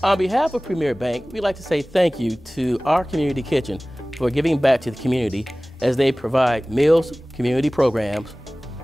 On behalf of Premier Bank, we'd like to say thank you to our community kitchen for giving back to the community as they provide meals, community programs,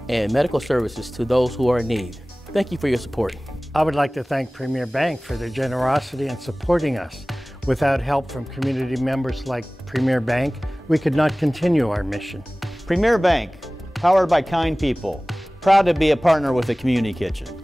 and medical services to those who are in need. Thank you for your support. I would like to thank Premier Bank for their generosity in supporting us. Without help from community members like Premier Bank, we could not continue our mission. Premier Bank, powered by kind people, proud to be a partner with the Community Kitchen.